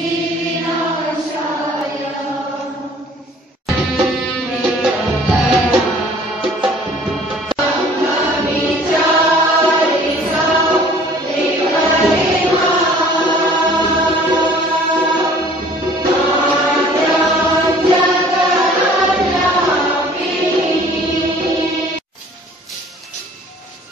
He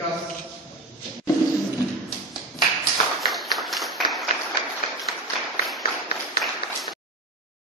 Obrigado.